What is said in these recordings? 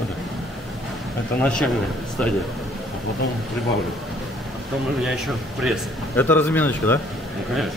счета. Это начальная стадия. А потом прибавлю. А потом у меня еще пресс. Это разминочка, да? Ну, конечно.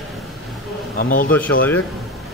А молодой человек,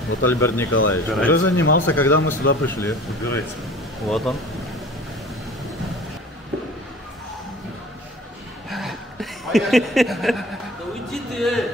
вот Альберт Николаевич, Убирается. уже занимался, когда мы сюда пришли. Убирается. Вот он. Да уйди ты!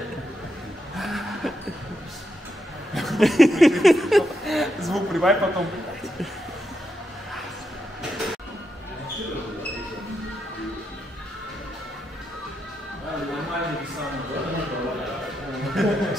Звук прибавь потом.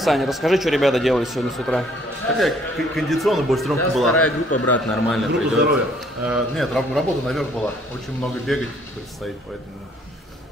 Саня, расскажи, что ребята делали сегодня с утра. Такая к- кондиционная больше тренировка была. Вторая группа, брат, нормально Группа придет. здоровья. Э, нет, раб- работа наверх была. Очень много бегать предстоит, поэтому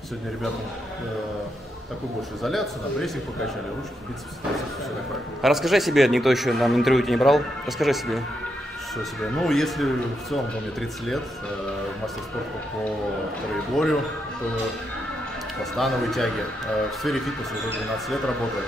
сегодня ребятам э, такую больше изоляцию, на прессинг покачали, ручки, бицепсы, все такое. А расскажи о себе, никто еще там интервью тебе не брал. Расскажи о себе. Что себе? Ну, если в целом, то мне 30 лет, э, мастер спорта по троеборью, по, по становой тяге. Э, в сфере фитнеса уже 12 лет работаю.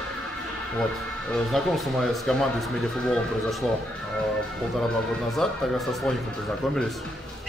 Вот. Э, Знакомство мое с командой, с медиафутболом произошло э, полтора-два года назад. Тогда со Слоником познакомились.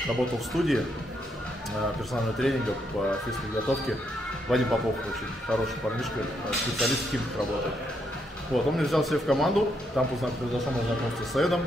Работал в студии э, персонального тренинга по физической подготовке. Вадим Попов очень хороший парнишка, э, специалист в химиках работает. Вот, он меня взял себе в команду, там позна- произошло мое знакомство с Эдом,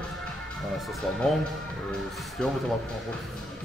э, со Слоном, э, с Тёмой Толоковым.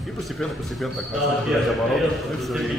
И постепенно, постепенно так начал набирать и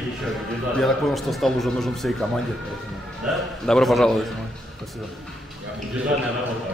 и я так понял, что стал уже нужен всей команде. поэтому Добро пожаловать. Спасибо. Индивидуальная работа.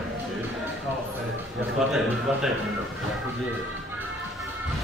Не хватает, не хватает. Я.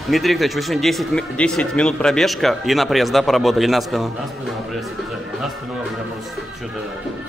Дмитрий Викторович, вы сегодня 10, ми- 10 минут пробежка и на пресс, да, поработали, на спину? На спину на пресс обязательно. На спину у меня просто что-то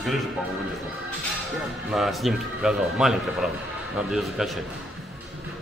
грыжа, по-моему, вылезла. На снимке показал. Маленькая, правда. Надо ее закачать.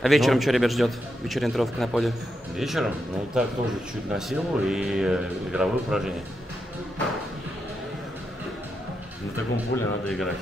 А вечером Ну. что ребят ждет? Вечерняя тренировка на поле. Вечером, ну так тоже чуть на силу и э, игровые упражнения. На таком поле надо играть,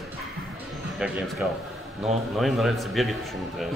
как я им сказал. Но, но им нравится бегать почему-то.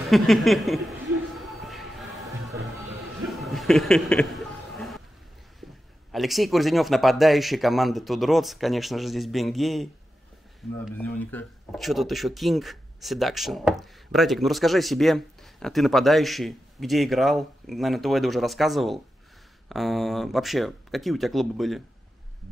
Алексей Курзенев, нападающий команды Тудроц, конечно же, здесь Бенгей. Да, без него никак. Что тут еще? King Seduction. Братик, ну расскажи о себе. А Ты нападающий, где играл? Наверное, ты Эда уже рассказывал. А, вообще, какие у тебя клубы были?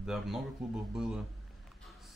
Да, много клубов было.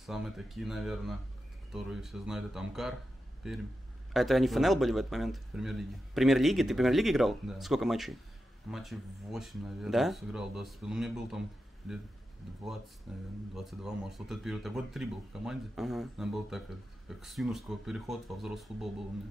Самые такие, наверное, которые все знают, это Амкар, Пермь, А это они ФНЛ были в этот момент? премьер-лиги. Премьер-лиги? Ты в премьер-лиге играл? Да. Сколько матчей? Матчей 8, наверное, Да? сыграл. Да, ну, мне был там лет 20, наверное, 22, может. Вот этот период, я год три был в команде. Ага. Нам было так, как, как с юношеского переход во взрослый футбол был у меня.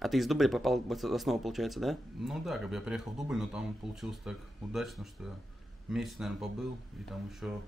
А ты из Дубля попал в основу, получается, да? Ну да, как бы я приехал в Дубль, но там получилось так удачно, что я месяц, наверное, побыл, и там еще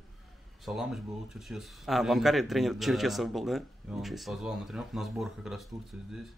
Саламыч был Черчесов. А, в Амкаре тренер Да. Черчесов был, да? И он позвал на тренировку на сбор как раз в Турции здесь.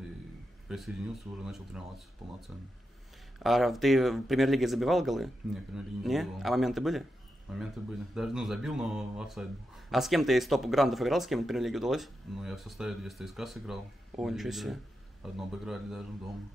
И присоединился, уже начал тренироваться полноценно. А ты в премьер-лиге забивал голы? Не, премьер-лиги не, Не? забивал. А моменты были? Моменты были. Даже, ну, забил, но офсайд был. А с кем ты из топ-грандов играл? С кем в премьер-лиге удалось? Ну, я в составе 200 СК сыграл. О, И ничего себе. Одно обыграли даже дома.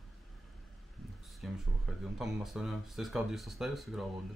С кем еще выходил? Ну, там остальное с СК в составе сыграл обе.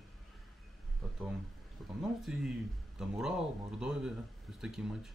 Потом, потом, ну, и там Урал, Мордовия, то есть такие матчи.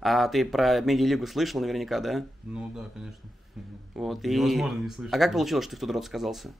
А ты про медиалигу слышал наверняка, да? Ну да, конечно. Вот, и- Невозможно не слышать. А как получилось, что ты в Тудрот оказался?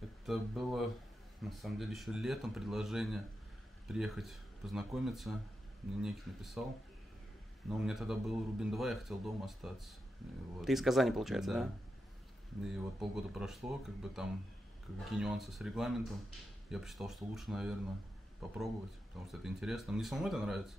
Это было, на самом деле, еще летом предложение приехать познакомиться. Мне некий написал. Но у меня тогда был Рубин 2, я хотел дома остаться. Вот. Ты из Казани, получается, да? И вот полгода прошло, как бы там какие нюансы с регламентом. Я посчитал, что лучше, наверное, попробовать, потому что это интересно. Мне самому это нравится,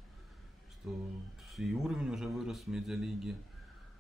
что и уровень уже вырос в медиалиге,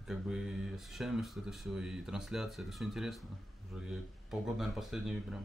как бы и освещаемость это все, и трансляция, это все интересно. Уже я полгода, наверное, последние прям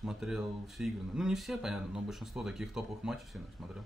смотрел все игры. Ну, не все, понятно, но большинство таких топовых матчей все смотрел.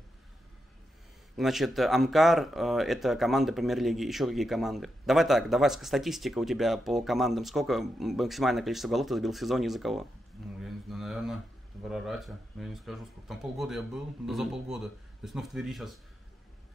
Значит, э, Амкар э, это команда премьер-лиги. Еще какие команды? Давай так, давай статистика у тебя по командам. Сколько максимальное количество голов ты забил в сезоне из-за кого? Ну, я не знаю, наверное, в Арарате, но я не скажу сколько. Там полгода я был, ну, за полгода. То есть, ну, в Твери сейчас,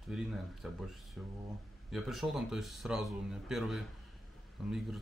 в Твери, наверное, хотя больше всего. Я пришел там, то есть, сразу у меня первые там, игр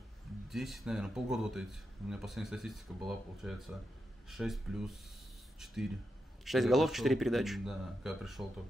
10, наверное, полгода вот эти. У меня последняя статистика была, получается, 6 плюс 4. 6 Когда голов, пришел, 4 передачи. Да, когда пришел, то,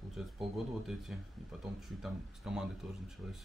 получается, полгода вот эти. И потом чуть там с командой тоже началась,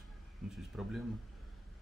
начались проблемы.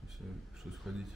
И все, пришлось уходить.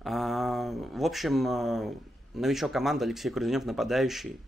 А, в общем, э, новичок команды Алексей Курденев, нападающий.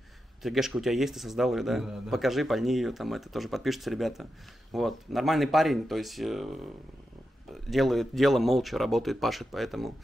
ТГшка у тебя есть, ты создал ее, да? Да, да. Покажи, пальни ее, там это тоже подпишутся ребята. Вот. Нормальный парень, то есть э, делает дело молча, работает, пашет, поэтому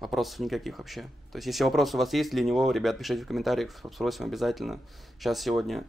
вопросов никаких вообще. То есть, если вопросы у вас есть для него, ребят, пишите в комментариях, спросим обязательно. Сейчас сегодня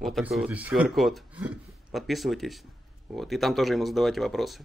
вот такой вот. QR-код. Подписывайтесь. Вот. И там тоже ему задавайте вопросы.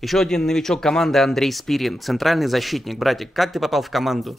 Еще один новичок команды Андрей Спирин, центральный защитник. Братик, как ты попал в команду?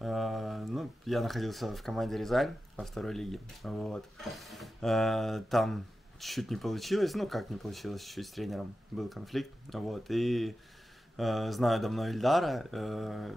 А, Ну, я находился в команде Рязань во второй лиге. Вот. А, Там чуть не получилось, ну как не получилось, чуть с тренером был конфликт. Вот. И э, знаю давно Ильдара, э,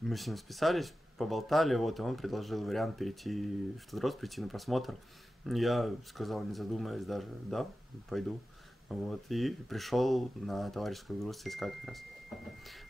мы с ним списались, поболтали, вот, и он предложил вариант перейти в Тудрос, прийти на просмотр. Я сказал, не задумываясь даже, да, пойду. Вот, и пришел на товарищескую игру с ЦСКА как раз.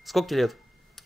Сколько тебе лет?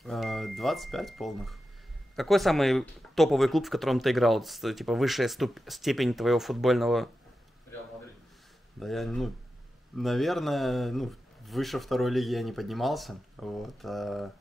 Э, 25 полных. Какой самый топовый клуб, в котором ты играл? Типа высшая ступ- степень твоего футбольного... Да я, ну, наверное, ну, выше второй лиги я не поднимался. Вот. а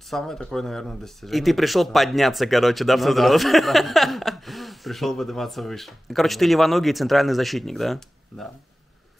Самое такое, наверное, достижение. И ты пришел что- подняться, короче, да, в Ну да, да. Пришел подниматься выше. Короче, ты левоногий центральный защитник, да? Да.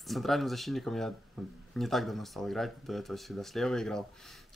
С центральным защитником я ну, не так давно стал играть, до этого всегда слева играл.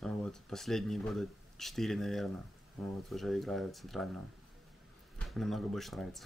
Вот. Последние года четыре, наверное. Вот, уже играю центрального. Намного больше нравится.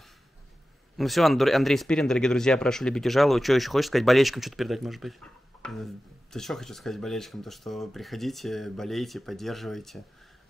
Ну все, Андрей Спирин, дорогие друзья, прошу любить и жаловать. Что еще хочешь сказать? Болельщикам что-то передать, может быть? Э, Да что хочу сказать болельщикам, то что приходите, болейте, поддерживайте.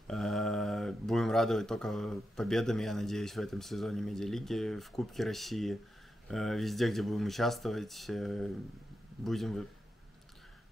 Э, Будем радовать только победами, я надеюсь, в этом сезоне медиалиги, в Кубке России, Э, везде, где будем участвовать, э, будем вы-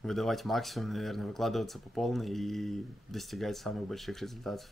выдавать максимум, наверное, выкладываться по полной и достигать самых больших результатов.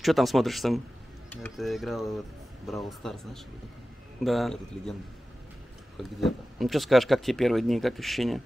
Что там смотришь, Сэм? Это играл вот Бравл Стар, знаешь? Да. Этот легенда. Хоть где-то. Ну что скажешь, как тебе первые дни, как ощущения?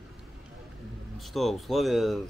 Что, условия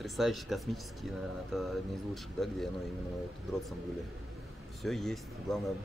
потрясающие, космические, наверное, это одни из лучших, да, где, ну, именно вот Дротсом были. Все есть, главное,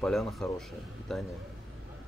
поляна хорошая, питание.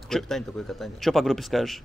Какое Чё- питание, такое катание. Что по группе скажешь?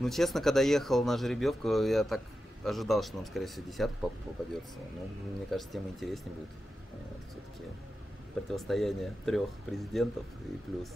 Ну, честно, когда ехал на жеребьевку, я так ожидал, что нам, скорее всего, десятка поп- попадется. Но, мне кажется, тема интереснее будет. Все-таки противостояние трех президентов и плюс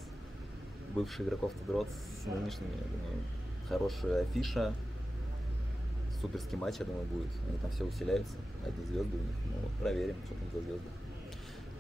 бывших игроков Тудрот с нынешними, я думаю, хорошая афиша. Суперский матч, я думаю, будет. Они там все усиляются. Одни звезды у них. Ну, проверим, что там за звезды.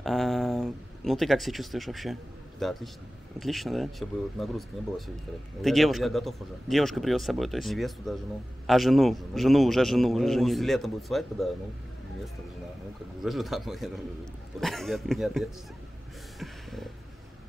А, ну ты как себя чувствуешь вообще? Да, отлично. Отлично, да? Еще бы вот нагрузки не было, великолепно. Ты я, девушка? Я готов уже. Девушка привез с собой, то есть. Невесту, да, жену. А жену? Жену, уже жену, уже ну, женили. Летом будет свадьба, да, ну, невеста, жена. Ну, как бы уже жена, ну, не- ответишься.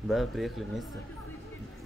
Да, приехали вместе.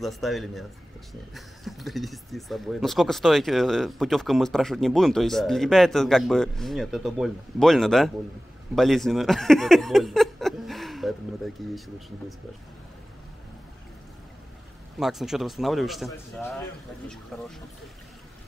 Заставили меня, привезти с собой. Ну сколько стоит э, путевка, мы спрашивать не будем, то есть Да, для тебя это как бы Нет, это больно. больно, да? Больно. Болезненно. Это больно. Поэтому мы такие вещи лучше не будем спрашивать. Макс, ну что ты восстанавливаешься? Да, водичка хорошая.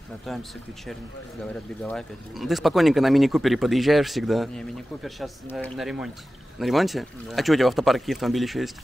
Готовимся к вечерней. Говорят, беговая опять будет. Ты спокойненько на мини-купере подъезжаешь всегда. Не, мини-купер сейчас на, на ремонте. На ремонте? Да. А что у тебя в автопарке какие автомобили еще есть?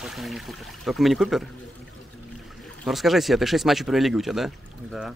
Только мини-купер. Только мини-купер? Ну расскажи себе, ты 6 матчей премьер-лиги у тебя, да? Да,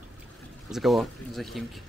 За кого? за Химки.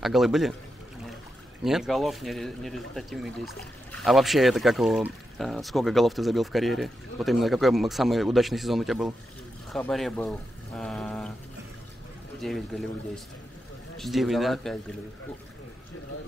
А голы были? Ни Нет? голов, ни, ни результативных действий. А вообще это как его... э, сколько голов ты забил в карьере? Вот именно какой самый удачный сезон у тебя был? В Хабаре был э, 9 голевых действий. Четыре Девять, гола, да? 5 голевых.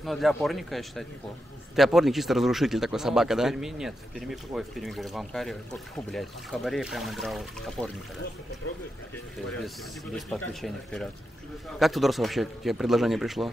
Ну, для опорника, я считаю, неплохо. Ты опорник, чисто разрушитель такой, Ну, собака, в да? Перми нет, в Перми, ой, в Перми, говорю, в Амкаре, фу, блядь, в Хабаре я прям играл опорника, да? То есть без, без подключения вперед. Как Тудорсу вообще к тебе предложение пришло?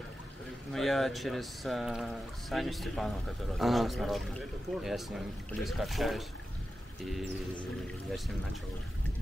Ну, я через э, Саню Степанова, который Ага. сейчас народный, я с ним близко общаюсь, и я с ним начал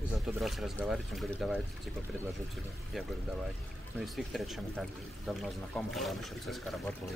за раз разговаривать, он говорит, давай, типа, предложу тебе. Я говорю, давай. Ну и с Викторовичем так давно знакомы, когда он еще в ЦСКА работал.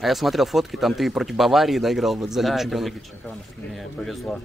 А я смотрел фотки, там ты против Баварии, да, играл вот за да, Лигу Чемпионов. Лиге Чемпионов. Мне повезло.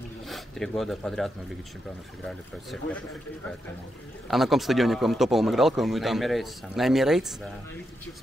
Три года подряд мы в Лиге Чемпионов играли против всех клубов, поэтому... А на каком стадионе, каком топовом играл, каком? На там... Эмирейтсе сам. На Эмирейтс? Да.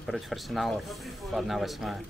Против Арсеналов 1 восьмая.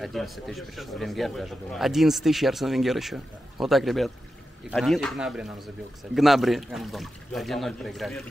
11 тысяч пришло. Венгер даже был. 11 тысяч Арсен Венгер еще. Вот так, ребят. Игна... один- Игнабри нам забил, кстати. Гнабри. Гандон. 1-0 проиграли.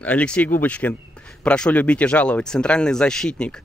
Алексей Губочкин. Прошу любить и жаловать. Центральный защитник.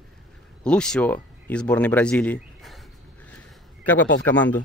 Лусио из сборной Бразилии. Как попал в команду?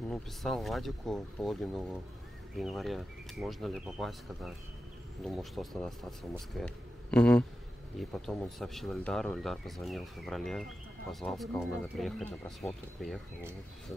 Ну, писал Вадику Логинову в январе, можно ли попасть, когда думал, что надо остаться в Москве. Мгм. И потом он сообщил Эльдару, Эльдар позвонил в феврале, позвал, сказал, надо приехать на просмотр, приехал, вот все.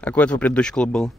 А какой твой предыдущий клуб был?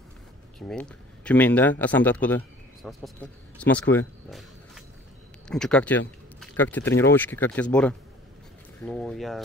Тюмень, Тюмень, да? А сам ты откуда? сам с Москвы. С Москвы. Да. Ну что, как тебе? Как тебе тренировочки, как тебе сборы? Ну, я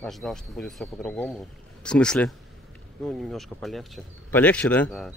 ожидал, что будет все по-другому. В смысле? Ну, немножко полегче, Полегче, да? да.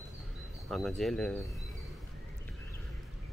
А на деле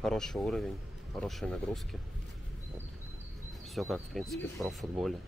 хороший уровень, хорошие нагрузки. Все как, в принципе, в профутболе.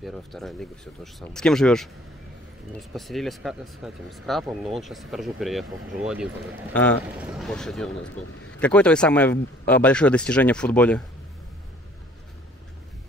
Первая, вторая лига, все то же самое. С кем живешь? Ну, поселили с, с этим, с Крапом, но он сейчас в Коржу переехал. Живу один пока. А, Больше один у нас был. какое твое самое а, большое достижение в футболе?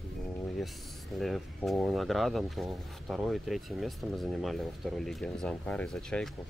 Ну, если по наградам, то второе и третье место мы занимали во второй лиге. За Амкар и за Чайку.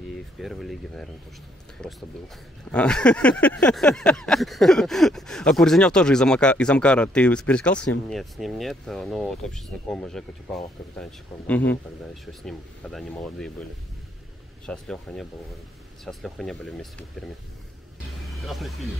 И в первой лиге, наверное, то, что просто был. А, А Курзинев тоже из, Амкара. Ты пересекался с ним? Нет, с ним нет, но вот общий знакомый Жека Тюкалов, капитанчик, он тогда еще с ним, когда они молодые были. Сейчас Леха не был, сейчас Леха не были вместе в Перми. Красный филин.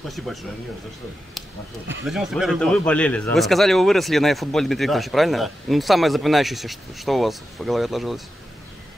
Спасибо большое. Нет, за что? За 91 Это год. вы болели за Вы нас. сказали, вы выросли на футболе Дмитрия Да, Викторовича, правильно? да. Ну, самое запоминающееся, что, что у вас в голове отложилось?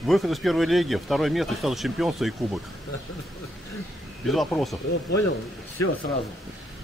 Выход из первой лиги, второе место, статус чемпионства и кубок. Без вопросов. О, понял? Все сразу.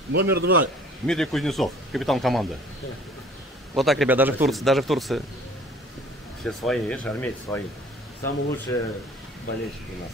Номер два. Дмитрий Кузнецов, капитан команды. Вот так, ребят, даже в Турции, даже в Турции. Все свои, видишь, армейцы свои. Самые лучшие болельщики у нас.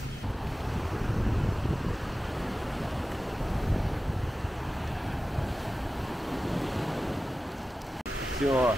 Все.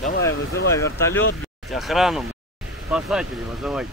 Давай, вызывай вертолет, блядь, охрану, блядь, спасателей вызывай.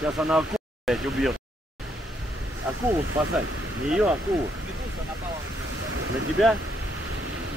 Сейчас она акулу, блядь, убьет. Акулу спасать. Не ее, акулу. На тебя?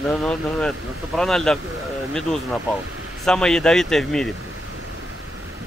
На, на, на, это, на Сопрональда э, медуза напала. Самая ядовитая в мире.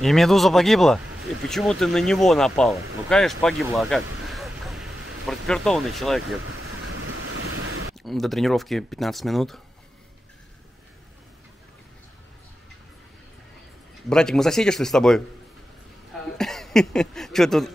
И медуза погибла? И почему ты на него напала? Ну, конечно, погибла, а как? Проспиртованный человек, я. До тренировки 15 минут. Братик, мы соседи, что ли, с тобой? Что тут?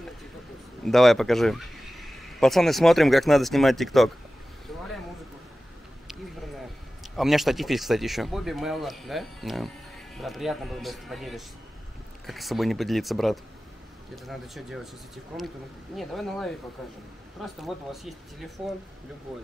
Давай, покажи. Пацаны, смотрим, как надо снимать ТикТок. А у меня штатив есть, кстати, еще. Бобби Мелло, да? Да. Да, приятно было бы, если поделишься. Как с собой не поделиться, брат? Это надо что делать? Сейчас идти в комнату? Ну, Не, давай на лаве покажем. Просто вот у вас есть телефон любой.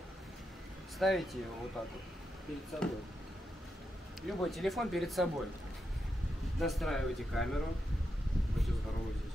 Ставите его вот так вот перед собой. Любой телефон перед собой. Настраиваете камеру. Будьте здоровы здесь.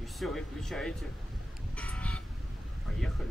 И все, и включаете. Поехали.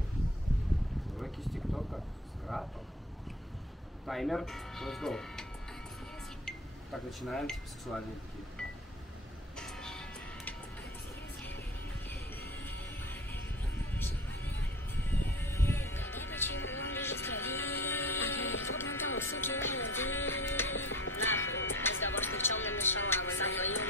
Уроки с ТикТока. С Гратом. Таймер. Let's go. Так, начинаем, типа, сексуальные такие.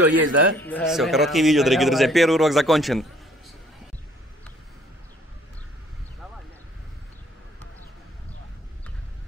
Все, есть, да? Все, короткие видео, дорогие друзья. Первый урок закончен.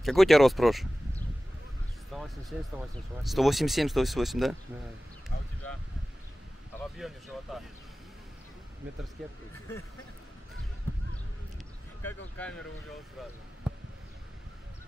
Какой у тебя рост, Прош? 187, 188. 187, 188, да? А у тебя? А в объеме живота? Метр с кепкой. Как он камеру увел сразу?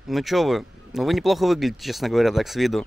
Ну чё вы? Ну вы неплохо выглядите, честно говоря, так с виду.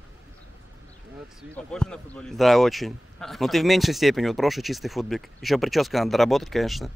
Похоже на футболиста? Да, очень. Но ты в меньшей степени, вот Проша чистый футбик. Еще прическа надо доработать, конечно.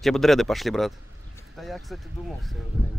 Тебе бы дреды пошли, брат. Да я, кстати, думал в свое время,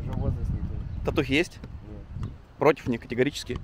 уже возраст не тот. Татухи есть? Нет. Против не категорически.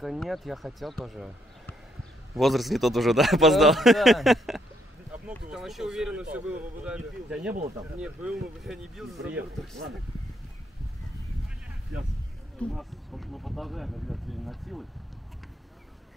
Да нет, я хотел тоже. Возраст не тот уже, да, опоздал. Да. Там вообще уверенно все было в Абу-Даби. У тебя не было там? Не, был, но я не бил, забыл точно. Ладно. Сейчас у нас подражаем обязательно насилы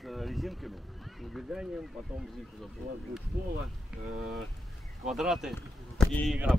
с э, резинками, с выдвиганием, потом резинку будет пола, э, квадраты и игра.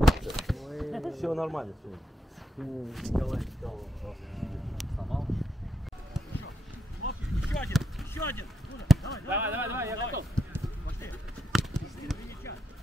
Все нормально сегодня. Николай Николаев сломал. Еще один, еще один. Давай, давай, давай, давай, я готов. Пошли.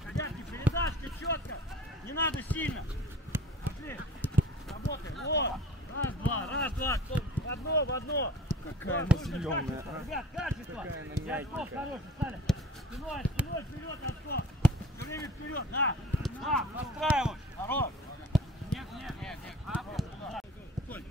Ходятки, передачка четко. Не надо сильно. Пошли. Работай. Вот два, стоп, в одно, в одно. Какая она зеленая, а? Ребят, качество. Какая она Я мягенькая. хороший, стали. Спиной, спиной вперед, отскок. Все время вперед, на. На, настраивай. Хорош. Нет, нет, нет, нет. А, да. Стой.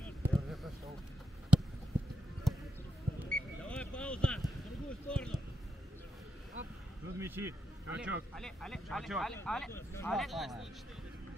Давай, пауза. В другую сторону. Тут мячи. Качок. Олег, Олег. Олег, Олег, Олег, Олег.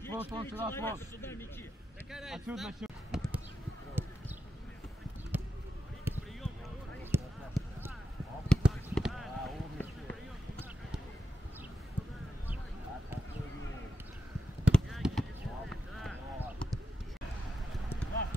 Вот, он сюда, вот. Сюда мячи. Отсюда начнем.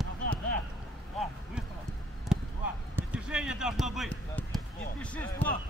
Назад, да. Да, быстро. Два. Движение должно быть. Не спеши, стоп.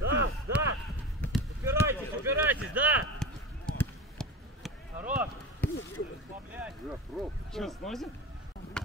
Да, да. Упирайтесь, упирайтесь, да. Хорош. Что, сносит?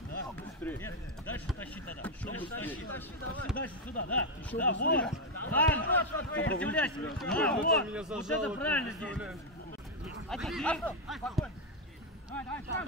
Да, быстрее. Нет, дальше тащи тогда. Еще дальше быстрее. Тащи, тащи, дальше сюда, да. Еще да, быстрее. вот. Правильно. Сопротивляйся. Да, вот. Вот это правильно здесь.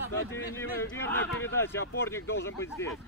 Кстати, неверная передача, опорник должен быть здесь.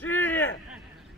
Шире!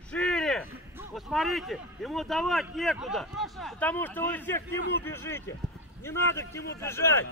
Шире! Вот смотрите, ему давать некуда, потому что вы все к нему бежите. Не надо к нему бежать.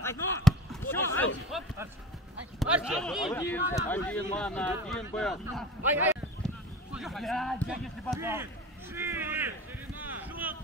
Вот и всё. Один, один мана, один бел. Блядь, я если подал.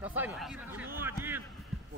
Касание. Ему один.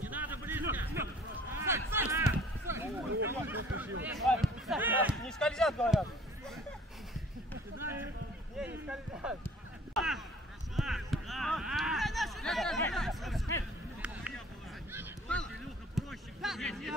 Не надо близко. Не скользят, говорят. Не, не скользят.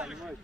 Его.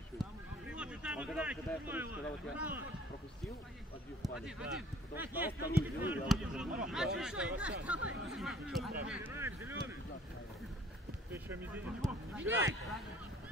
пропустил, отбив палец, да, потом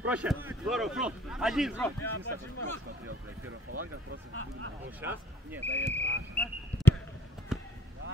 Проще. Здорово, Фрол. Один, Фрол. Первая фаланга просто Сейчас? Нет, до этого.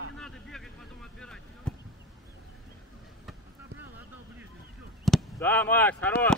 Не надо бегать, потом отбирать. Собрал, отдал ближний. Все. Да, Макс, хорош.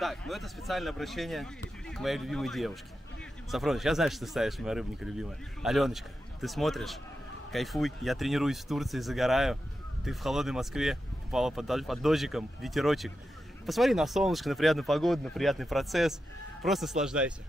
Так, ну это специальное обращение к моей любимой девушке. Сафроныч, я знаю, что ты ставишь моя рыбника любимая. Аленочка, ты смотришь, кайфуй, я тренируюсь в Турции, загораю. Ты в холодной Москве, попала под, под дождиком, ветерочек. Посмотри на солнышко, на приятную погоду, на приятный процесс. Просто наслаждайся.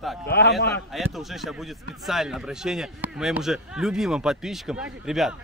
Так, Да, а, это, а это уже сейчас будет специальное обращение к моим уже любимым подписчикам. Ребят,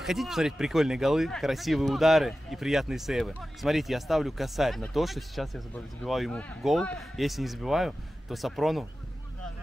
Хотите посмотреть прикольные голы, красивые удары и приятные сейвы? Смотрите, я ставлю косарь на то, что сейчас я заб- забиваю ему гол. Если не забиваю, то Сапрону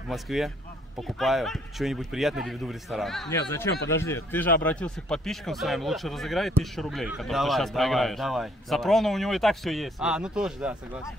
в Москве покупаю что-нибудь приятное или веду в ресторан. Нет, зачем? Подожди. Ты же обратился к подписчикам своим. Лучше разыграй тысячу рублей, которые Давай, ты сейчас давай, проиграешь. давай, Сапрона у него и так все есть. А, ну тоже, да, согласен.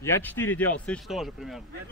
Я 4 делал, Сыч тоже примерно. Я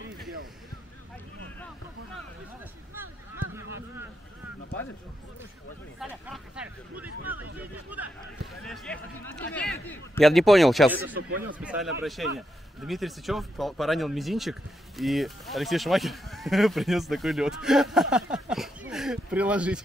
не понял сейчас. Это, что понял, специальное обращение. Дмитрий Сычев по- поранил мизинчик, и Алексей Шумахер принес такой лед. Приложить.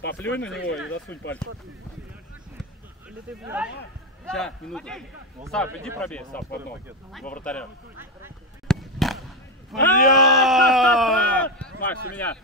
Поплюй на него и засунь пальчик. Сейчас, минуту. Сап, иди пробей, Сап, в одно. Во вратаря. Бля! Макс, у меня.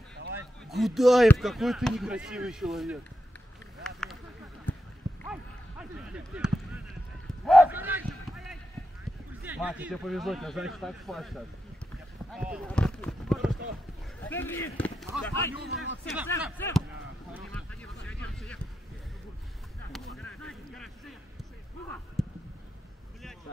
Гудаев, какой ты некрасивый человек. Мать, тебе повезло, тебя значит так спас сейчас.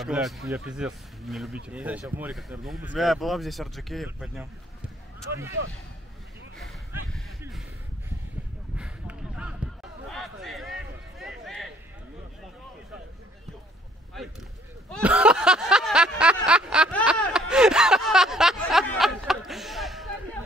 Блять, я пиздец не любитель. Я не знаю, сейчас в море как нырнул бы. Бля, была бы здесь RGK, я поднял.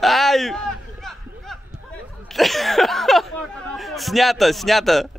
Ай! Снято, снято.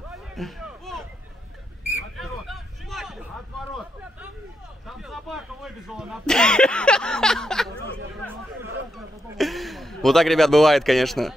Вот так, ребят, бывает, конечно.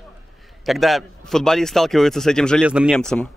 Когда футболист сталкивается с этим железным немцем.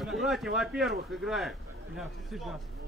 Аккуратнее во-первых, играй.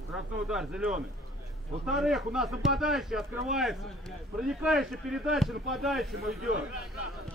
Штрафной удар, зеленый. Во-вторых, у нас нападающий открывается. Проникающая передача нападающему идет.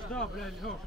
Что, блядь, Лёш?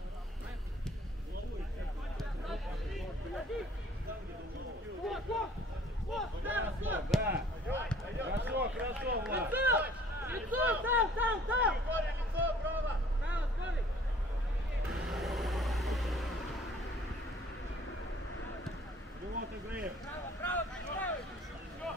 Да. Хорошо, хорошо, Влад. Пилот игры.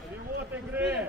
Пилот игры.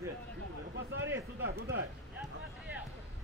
Ну посмотри сюда, куда?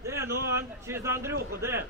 Дэн, ну он через Андрюху, Дэн.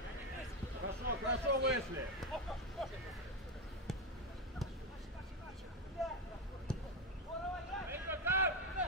Хорошо, хорошо, Уэсли.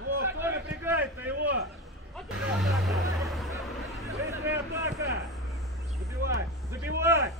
Во, кто напрягает-то его? Быстрая атака! Забивай! Забивай!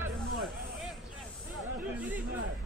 Один-ноль. Раз, и начинай.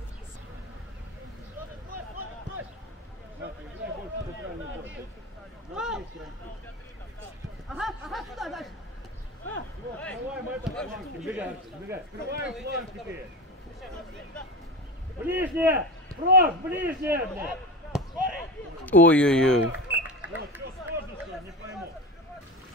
Марк, играй больше в центральный бок. Вот есть игроки. Вот, скрываем этот фланг. Сбегай, сбегай. Скрываем фланг теперь. Ближнее! Ближнее, блядь! Ой-ой-ой.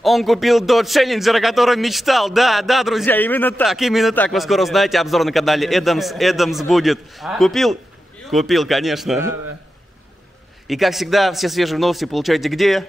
Он купил Dodge Challenger, о котором мечтал. Да, да, друзья, именно так, именно так. Вы скоро узнаете обзор на канале Эдамс. Эдамс будет. Купил? Купил, конечно. И как всегда, все свежие новости получаете где?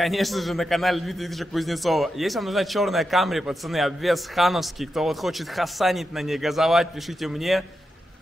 Конечно же, на канале Дмитрия Викторовича Кузнецова. Если вам нужна черная Камри, пацаны, обвес хановский, кто вот хочет хасанить на ней, газовать, пишите мне.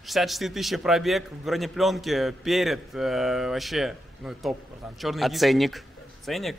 64 тысячи пробег в бронепленке перед, э, вообще, ну, топ. Там, черный А диск. ценник? Ценник?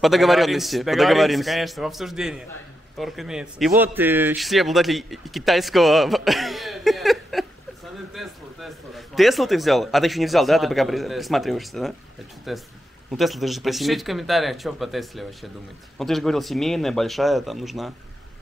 По договоренности, по Договоримся, конечно, в обсуждении. Торг имеется. И вот э, счастливый обладатель китайского... Пацаны, Теслу, Теслу. Теслу ты взял? А ты еще не взял, да? Ты пока присматриваешься, да? Хочу Теслу. Ну Тесла ты же про Пишите в комментариях, что по Тесле вообще думаете. Ну ты же говорил, семейная, большая, там нужна.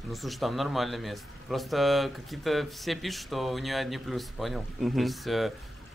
Ну слушай, там нормальное место. Просто какие-то все пишут, что у нее одни плюсы, понял? Мгм. То есть э,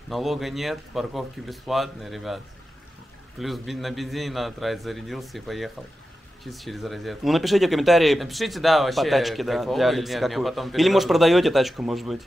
налога нет, парковки бесплатные, ребят. Плюс бен- на бензине надо тратить, зарядился и поехал. Чисто через розетку. Ну напишите в комментарии Напишите, да, вообще, по тачке, да, для или нет, какую. Или может продаете тачку, может быть.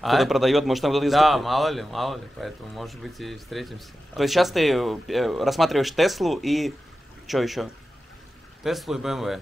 А? Кто-то продает, может там кто-то из Да, мало ли, мало ли, поэтому может быть и встретимся. То есть сейчас ты э, рассматриваешь Теслу и что еще? Теслу и BMW.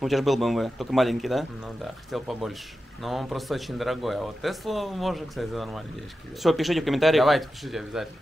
Ну, у тебя же был BMW, только маленький, да? Ну да, хотел побольше. Но он просто очень дорогой. А вот Теслу можно, кстати, за нормальные денежки взять. Все, пишите в комментариях. Давайте, пишите обязательно.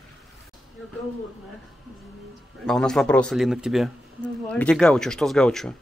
Я голодная. Извините. А у нас вопрос, Лина, к тебе. Давай. Где Гаучо? Что с Гаучо?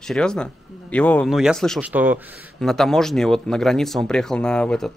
Серьезно? Да. Его, ну, я слышал, что на таможне, вот на границе он приехал на в этот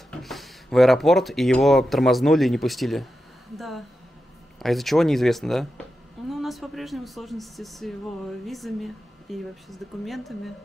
в аэропорт, и его тормознули и не пустили. Да. А из-за чего неизвестно, да? Ну, у нас по-прежнему сложности с его визами и вообще с документами.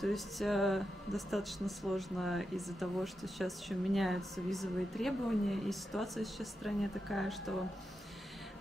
То есть э, достаточно сложно из-за того, что сейчас еще меняются визовые требования, и ситуация сейчас в стране такая, что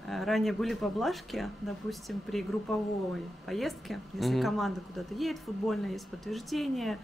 ранее были поблажки, допустим, при групповой поездке, если Мгм. команда куда-то едет футбольно, есть подтверждение,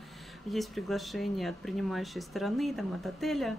есть приглашение от принимающей стороны, там, от отеля,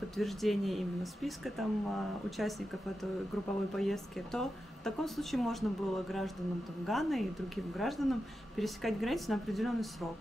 подтверждение именно списка там а, участников этой групповой поездки, то в таком случае можно было гражданам там, Ганы и другим гражданам пересекать границу на определенный срок.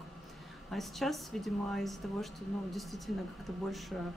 А сейчас, видимо, из-за того, что ну, действительно как-то больше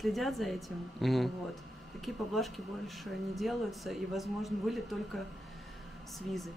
следят за этим, Мгм. вот, такие поблажки больше не делаются, и, возможно, вылет только с визы.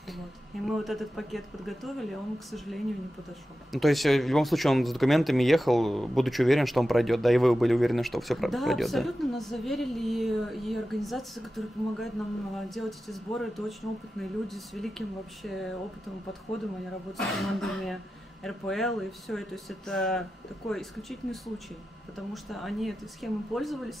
Вот. И мы вот этот пакет подготовили, а он, к сожалению, не подошел. Ну, то есть, э, в любом случае, он с документами ехал, будучи уверен, что он пройдет, да, и вы были уверены, что все Да, пройдет, да? абсолютно нас заверили, и, и организации, которые помогают нам а, делать эти сборы, это очень опытные люди с великим вообще опытом и подходом, они работают с командами РПЛ и все, то есть это такой исключительный случай, потому что они этой схемой пользовались,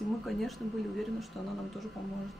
и мы, конечно, были уверены, что она нам тоже поможет.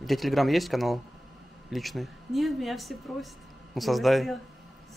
У тебя телеграм есть канал личный? Нет, меня все просят. Ну, Я создай. сделала.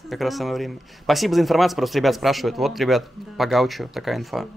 Как раз самое время. Спасибо за информацию, просто ребят спрашивают. Вот, ребят, Да. по гаучу такая инфа.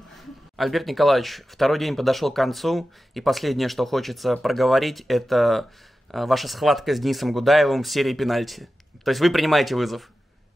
Альберт Николаевич, второй день подошел к концу, и последнее, что хочется проговорить, это э, ваша схватка с Денисом Гудаевым в серии пенальти. То есть вы принимаете вызов.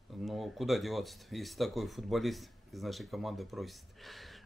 Ну, куда деваться если такой футболист из нашей команды просит?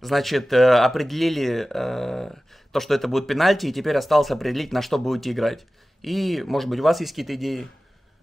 Значит, э, определили э, то, что это будет пенальти, и теперь осталось определить, на что будете играть. И, может быть, у вас есть какие-то идеи?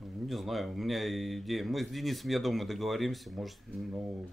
Не знаю, у меня идея. Мы с Денисом, я думаю, договоримся. Может, ну,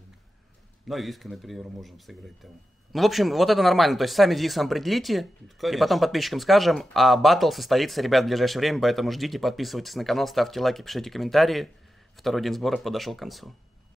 на виски, например, можем сыграть там. Ну, в общем, вот это нормально. То есть сами Денисом определите, и конечно. потом подписчикам скажем. А батл состоится, ребят, в ближайшее время, поэтому ждите, подписывайтесь на канал, ставьте лайки, пишите комментарии. Второй день сборов подошел к концу.